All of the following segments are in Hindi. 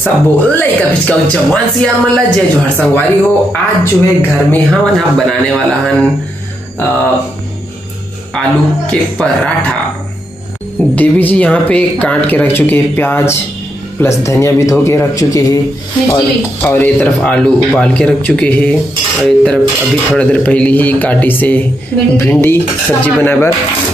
सब बोले का पिचका जवान सी यार मल्ला जय जोहर संगवारी हो। आज जो है घर में हम यहाँ बनाने वाला हन आलू के पराठा। देवी जी यहाँ पे काट के रख चुके हैं प्याज प्लस धनिया भी धो के रख चुके हैं। और और एक तरफ़ आलू उबाल के रख चुके हैं। और एक तरफ़ अभी थोड़ा देर पहले ही काटी से भिंडी। सब्ज़ी बनाए बर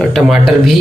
और टमाटर भी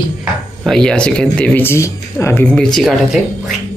ये ऐसे कहते देवी जी। अभी मिर्ची काटे थे। ये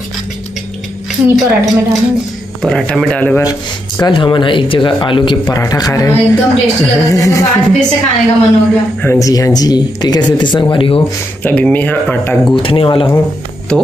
पराठे में डालेंगे। पराठा में डाले बार। कल हम ना एक जगह आलू के पराठा खा रहे हाँ, हैं एकदम टेस्टी लगा आज फिर से खाने का मन हो गया। हाँ जी हाँ जी। तो कैसे थे संगवारी हो। अभी मैं यहाँ आटा गूंथने वाला हूँ तो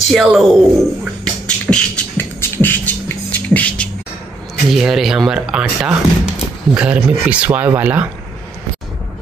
चलो। ये है रे हमार आटा घर में पिसवाए वाला।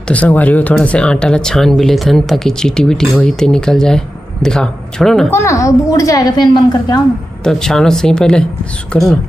तो संगवारी हो थोड़ा सा आटा ला छान भी लेते हैं ताकि चीटी बीटी हो ते निकल जाए। दिखा छोड़ो ना। ना उड़ जाएगा फ़ैन बंद करके आओ ना। तो छानो सही पहले करो ना।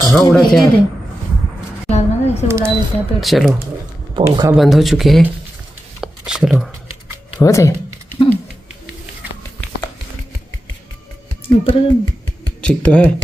कहाँ उड़ा थे उड़ा देता है पेट चलो पंखा बंद हो चुके हैं। चलो हो थे ऊपर ठीक तो है।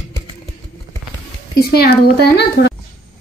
इसमें याद होता है ना थोड़ा।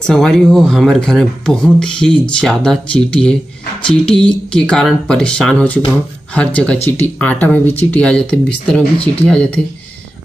संगवारी हो हमारे घर में बहुत ही ज़्यादा चीटी है। चीटी के कारण परेशान हो चुका हूँ। हर जगह चीटी आटा में भी चीटी आ जाते बिस्तर में भी चीटी आ जाते।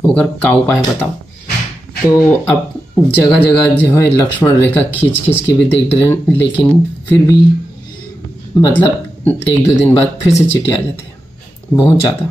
ओकर का उपाय बताओ। तो अब जगह जगह जो है, लक्ष्मण रेखा खींच खींच के भी देख रहे लेकिन फिर भी मतलब एक दो दिन बाद फिर से चीटी आ जाती है। बहुत ज़्यादा।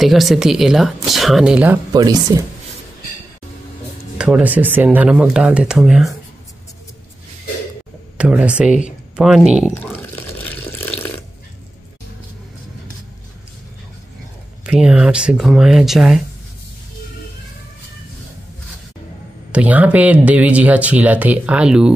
तेकर से थी एला छानेला पड़ी से। थोड़ा से सेंधा नमक डाल देता हूँ मैं यहाँ थोड़ा से पानी। प्यार से घुमाया जाए। तो यहाँ पे देवी जी हा छीला थे आलू।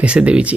कैसे देवी जी?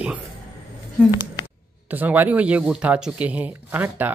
तो संगवारी हो ये गुठा चुके हैं आटा।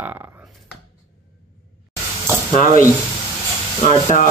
हाँ भाई आटा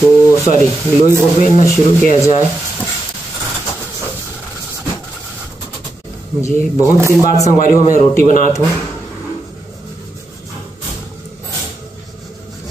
को सॉरी लोई को बेलना शुरू किया जाए। ये बहुत दिन बाद संगवारी में मैं रोटी बनाता हूँ।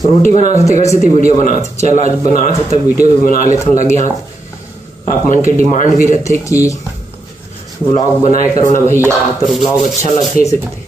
रोटी बनाते घर से थी, वीडियो बनाते चल, आज बनाते तब वीडियो भी बना लेता हूँ लगे हाथ आप मन के डिमांड भी रहते कि व्लॉग बनाए करो ना भैया तो व्लॉग अच्छा लगते सकते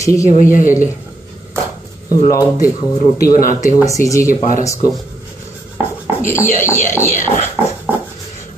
ठीक है भैया, ये ले। व्लॉग देखो, रोटी बनाते हुए सीजी के पारस को। या या या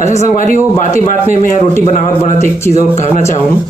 अच्छा संगवारी हो बात ही बात में मैं रोटी बनावत बनाते एक चीज़ और कहना चाहूँ।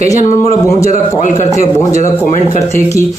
कई जन मन मोला बहुत ज़्यादा कॉल करते और बहुत ज़्यादा कमेंट करते कि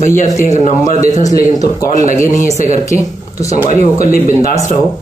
भैया ते नंबर देते लेकिन तो कॉल लगे नहीं ऐसे करके। तो संगवारी होकर लिए बिंदास रहो।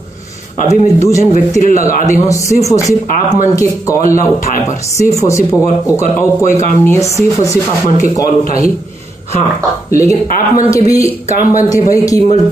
अभी मैं दू जन व्यक्ति ले लगा दी हूँ। सिर्फ़ और सिर्फ़ आप मन के कॉल ला उठाए पर। सिर्फ़ और सिर्फ़ ओकर ओकर और कोई काम नहीं है। सिर्फ़ और सिर्फ़ आप मन के कॉल उठाई हाँ लेकिन आप मन के भी काम बन थे भाई कि मन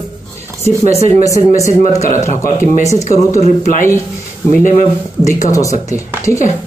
सिर्फ़ मैसेज मैसेज मैसेज मत करत रहो। और कि मैसेज करो तो रिप्लाई मिलने में दिक्कत हो सकती है। ठीक है?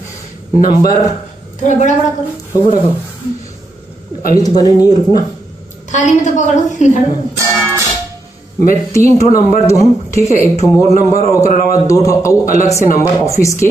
नंबर थोड़ा बड़ा बड़ा करो। हो बड़ा करो। अभी तो बने नहीं है रुकना। थाली में तो पकड़ो मैं तीन ठो नंबर दूँ, ठीक है? एक ठो मोर नंबर और अलावा दो ठो और अलग से नंबर ऑफ़िस के।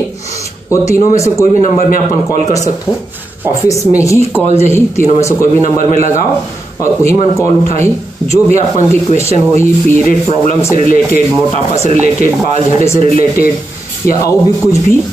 वो तीनों में से कोई भी नंबर में अपन कॉल कर सकते हो ऑफ़िस में ही कॉल जही, तीनों में से कोई भी नंबर में लगाओ और वही मन कॉल उठाई जो भी अपन की क्वेश्चन हो ही पीरियड प्रॉब्लम से रिलेटेड मोटापा से रिलेटेड बाल झड़े से रिलेटेड या और भी कुछ भी,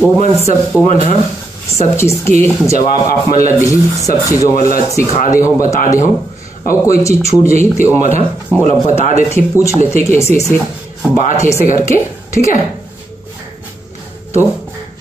वो मन सब, वो मन हाँ सब चीज़ के जवाब आप मन ला दी सब चीज़ों मन ला सिखा दे हो बता दे हो और कोई चीज़ छूट जही तो मन मोला बता देते, पूछ लेते कि ऐसे ऐसे बात है ऐसे करके, ठीक है? तो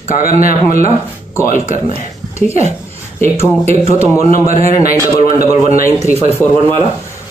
का करना है आप मन ला कॉल करना है, ठीक है? एक ठो एक ठो तो मोर नंबर है nine double one double one nine three five four one वाला,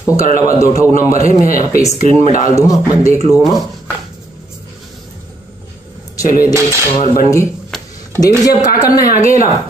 वो कर अलावा दो ठो नंबर है, मैं यहाँ पे स्क्रीन में डाल दूँ, अपन देख लो हम। चलो ये देख बन गई। देवी जी, अब क्या करना है? आगे ला।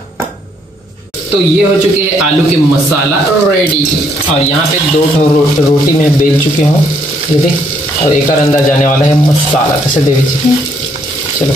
तो ये हो चुके हैं आलू के मसाला। रेडी और यहाँ पे दो रो, रोटी में बेल चुके हो। ये देख और एक और अंदर जाने वाला है मसाला कैसे देवी जी? चलो।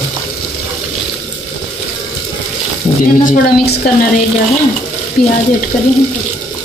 देवी जी। थोड़ा मिक्स करना रह गया है। प्याज ऐड करें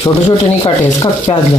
छोटे छोटे नहीं काटे इसका प्याज ला।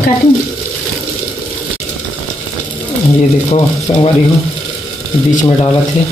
ये देखो संगवारी हो बीच में डाला थे।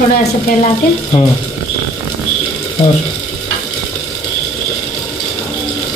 थोड़ा ऐसे फैला के हाँ। और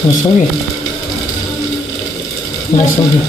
हो गया? बस हो गया।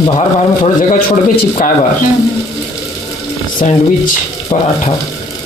बाहर बाहर में थोड़ा जगह छोड़ के चिपकाए बार सैंडविच पराठा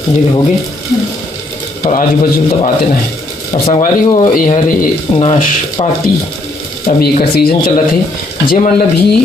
ये हो गए। और आज बजू दबाते ना है। और संगवारी हो ये हरे नाशपाती। अभी एक सीज़न चल रहे थे। जे मतलब भी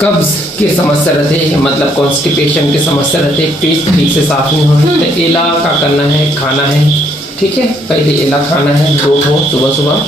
कब्ज के समस्या रहते मतलब कॉन्स्टिपेशन के समस्या रहते पेट ठीक से साफ़ नहीं होना तो एला का करना है खाना है। ठीक है? पहले एला खाना है दो ठो सुबह सुबह।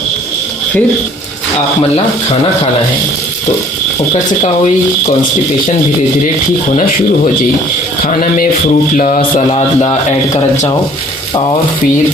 फिर आप मल्ला खाना खाना है। तो ओकर से का होई कॉन्स्टिपेशन धीरे धीरे ठीक होना शुरू हो जाई खाना में फ्रूट ला सलाद ला ऐड करत जाओ। और फिर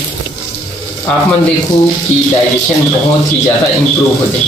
आप मन देखो कि डाइजेशन बहुत ही ज़्यादा इम्प्रूव हो जाए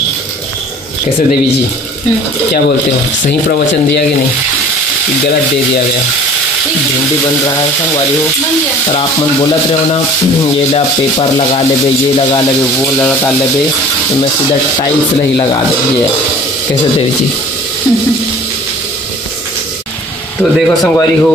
कैसे देवी जी? क्या बोलते हो? सही प्रवचन दिया कि नहीं? गलत दे दिया गया। भिंडी बन रहा है संगवारी हो। और आप मन बोलत रहो ना ये ला पेपर लगा लेबे ये लगा लेबे वो लगा लेबे तो मैं सीधा टाइल्स नहीं लगा दे ये कैसे देवी जी तो देखो संगवारी हो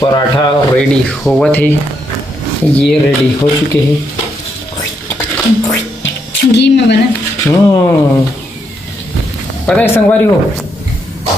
पराठा रेडी होवा थे। ये रेडी हो चुके हैं। घी में बना। हम्म। पता है संगवारी हो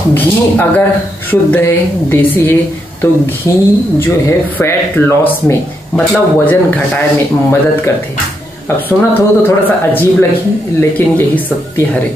घी अगर शुद्ध है देसी है तो घी जो है फैट लॉस में मतलब वज़न घटाए में मदद करते हैं। अब सुना तो थोड़ा सा अजीब लगी, लेकिन यही सत्य हरे।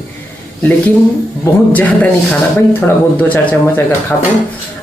लेकिन बहुत ज़्यादा नहीं खाना। भाई, थोड़ा बहुत दो चार चम्मच अगर खा दो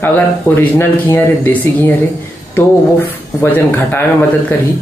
अगर ओरिजिनल घी है देसी घी है तो वो वज़न घटाए में मदद करी।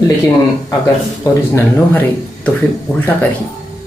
लेकिन अगर ओरिजिनल नो हरे तो फिर उल्टा करी।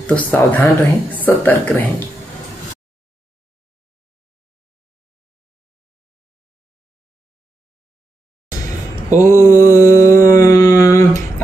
तो सावधान रहें, सतर्क रहें। ॐ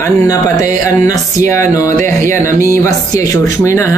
अन्नपते अन्नस्य नो देह्यनमीवस्य शुष्मिणः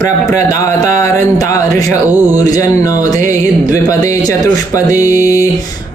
प्रप्रदातारन्तार्ष ऊर्जन्नो देहि द्विपदे चतुष्पदे।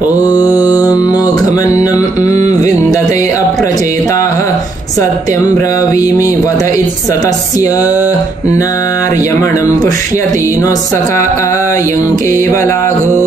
ॐ मोघमन्नं विन्दते अप्रचेताः सत्यं ब्रवीमि वद इत्सतस्य। नार्यमणं पुष्यति नो सखा आयं केवलाघो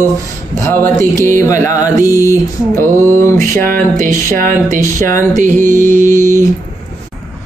भवति केवलादि। ओम शांति शांति शांति ही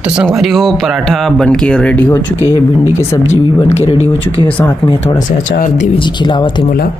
तो संगवारी हो पराठा बन के रेडी हो चुके हैं भिंडी की सब्ज़ी भी बन के रेडी हो चुके हैं साथ में थोड़ा सा अचार देवी जी खिलावत है मोला।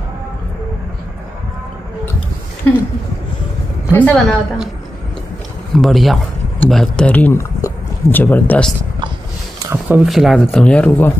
कैसा बना होता? बढ़िया बेहतरीन ज़बरदस्त। आपको भी खिला देता हूँ यार रुको।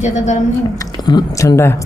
ज़्यादा गर्म नहीं हम्म, ठंडा है।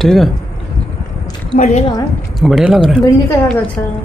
ठीक है। बढ़िया लगा है। बढ़िया लग रहा है? भिंडी का स्वाद अच्छा लगा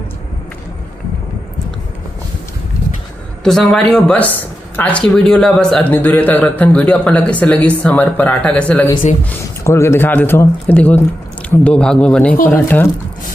तो संगवारी हो बस आज की वीडियो ला बस अदनी दूरी तक रखन वीडियो अपन ला कैसे लगी हमारे पराठा कैसे लगी से खोल के दिखा देता हूँ। ये देखो दो भाग में बने पराठा।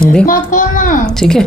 देख। ठीक है।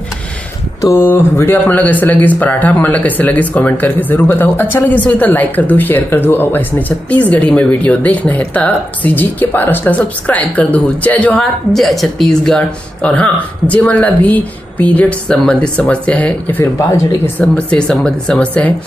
तो वीडियो आप मतलब कैसे लगी, इस पराठा आप मतलब कैसे लगी, इस कमेंट करके ज़रूर बताओ। अच्छा लगे इस तो लाइक कर दो शेयर कर दो, और ऐसे छत्तीसगढ़ी में वीडियो देखना है, तब सीजी के पास सब्सक्राइब कर दो। जय जोहार, जय छत्तीसगढ़। और हाँ जे मतलब भी पीरियड संबंधित समस्या है, या फिर बाल झड़े के से संबंधित समस्या है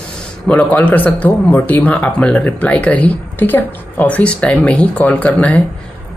मोला कॉल कर सकते हो। मोर टीम हाँ आप मतलब रिप्लाई कर ही, ठीक है? ऑफ़िस टाइम में ही कॉल करना है,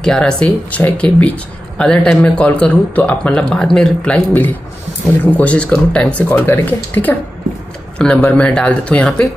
ग्यारह से छः के बीच। अदर टाइम में कॉल करूँ तो आप मतलब बाद में रिप्लाई मिले। लेकिन कोशिश करूँ टाइम से कॉल करके ठीक है? नंबर मैं डाल देता हूँ यहाँ पे।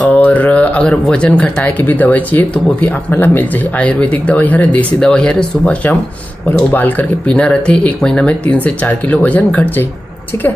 और अगर वज़न घटाए की भी दवाई चाहिए तो वो भी आप मतलब मिल जाए। आयुर्वेदिक दवाई है देसी दवाई है सुबह शाम और उबाल करके पीना रहते एक महीना में तीन से चार किलो वज़न घट जाए ठीक है?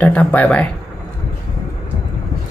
टाटा बाय बाय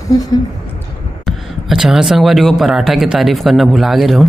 अच्छा हाँ संगवारी वो पराठा की तारीफ़ करना भुला गए रहो।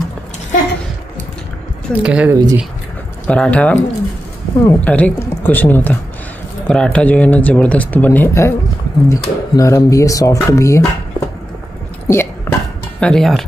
कैसे देवी जी? पराठा? अरे कुछ नहीं होता। पराठा जो है ना ज़बरदस्त बने। हैं। देखो नरम भी है सॉफ्ट भी है। ये। अरे यार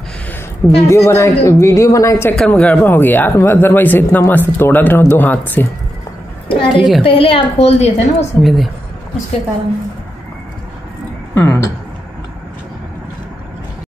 वीडियो बनाए वीडियो बनाए चक्कर में गड़बड़ हो गया यार। अदरवाइज़ इतना मस्त तोड़ा रहा दो हाथ से। अरे ठीक है। पहले आप खोल दिए थे ना उसे। उसके कारण। हम्म।